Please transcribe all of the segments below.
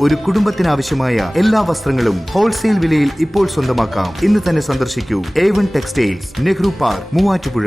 ഒരു കുടുംബത്തിനാവശ്യമായ എല്ലാ വസ്ത്രങ്ങളും ഹോൾസെയിൽ വിലയിൽ ഇപ്പോൾ സ്വന്തമാക്കാം. ഇന്ന് തന്നെ സന്ദർശിക്കൂ. A one textiles Nehru park Muvattupuzha.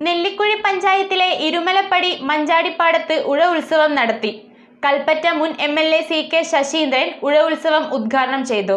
Nellikuzhi പഞ്ചായത്തിലെ ഇരുമലപ്പടി മഞ്ചാടിപ്പാടത്ത് ഉഴ ഉത്സവം നടത്തി. കൽപ്പറ്റ മുൻ M L A C K Saseendran ഉഴ ഉത്സവം ഉദ്ഘാടനം ചെയ്തു.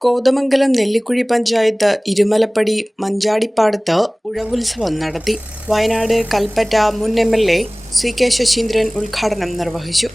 കോതമംഗലം നെല്ലിക്കുഴി പഞ്ചായത്ത് ഇരുമലപ്പടി മഞ്ചാടിപ്പാടത്ത് ഉഴവുത്സവം നടത്തി. വയനാട് കൽപ്പറ്റ മുൻ M L A C K Saseendran ഉദ്ഘാടനം നിർവഹിച്ചു.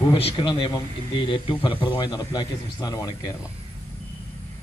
ഭൂപരിഷ്കരണ നിയമം ഇന്ത്യയിൽ ഏറ്റവും ഫലപ്രദമായി നടപ്പിലാക്കിയ സംസ്ഥാനമാണ് കേരളം.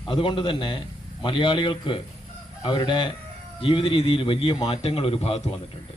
അതുകൊണ്ട് തന്നെ മലയാളികൾക്ക് അവരുടെ ജീവിത രീതിയിൽ വലിയ മാറ്റങ്ങൾ ഒരു ഭാഗത്ത് വന്നിട്ടുണ്ട്.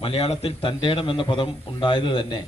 മലയാളത്തിൽ തന്റെ എന്ന പദം ഉണ്ടായത് തന്നെ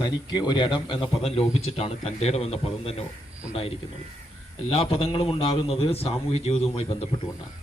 തനിക്ക് ഒരിടം എന്ന പദം ലോപിച്ചിട്ടാണ് തന്റെ ഇടം എന്ന പദം തന്നെ ഉണ്ടായിരിക്കുന്നത്. എല്ലാ പദങ്ങളും ഉണ്ടാകുന്നത് സാമൂഹ്യ ജീവിതവുമായി ബന്ധപ്പെട്ടുകൊണ്ടാണ്.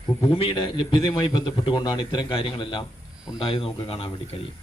അപ്പോൾ ഭൂമിയുടെ ലഭ്യതയുമായി ബന്ധപ്പെട്ടുകൊണ്ടാണ് ഇത്തരം കാര്യങ്ങളെല്ലാം ഉണ്ടായത് നമുക്ക് കാണാൻ വേണ്ടി കഴിയും.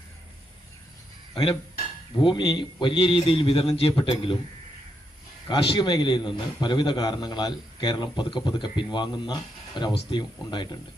അങ്ങനെ ഭൂമി വലിയ രീതിയിൽ വിതരണം ചെയ്യപ്പെട്ടെങ്കിലും കാർഷിക മേഖലയിൽ നിന്ന് പലവിധ കാരണങ്ങളാൽ കേരളം പതുക്കെ പതുക്കെ പിൻവാങ്ങുന്ന ഒരവസ്ഥയും ഉണ്ടായിട്ടുണ്ട്.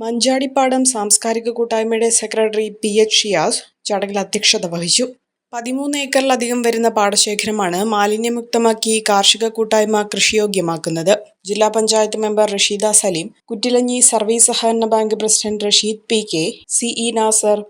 മഞ്ചാടിപ്പാടം സാംസ്കാരിക കൂട്ടായ്മയുടെ സെക്രട്ടറി പി എച്ച് ഷിയാസ് ചടങ്ങിൽ അധ്യക്ഷത വഹിച്ചു. പതിമൂന്ന് ഏക്കറിലധികം വരുന്ന പാടശേഖരമാണ് മാലിന്യമുക്തമാക്കി കാർഷിക കൂട്ടായ്മ കൃഷിയോഗ്യമാക്കുന്നത്. ജില്ലാ പഞ്ചായത്ത് മെമ്പർ റഷീദ സലീം കുറ്റിലഞ്ഞി സർവീസ് സഹകരണ bank president Rasheed P K C E Nasar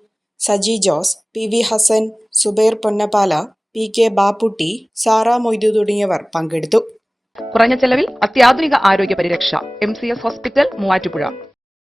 Saji Jose P V Hassan Subair Ponnapala P K Bapputty Sara Moidu തുടങ്ങിയവർ പങ്കെടുത്തു. കുറഞ്ഞ ചെലവിൽ അത്യാധുനിക ആരോഗ്യ പരിരക്ഷ M C S hospital Muvattupuzha.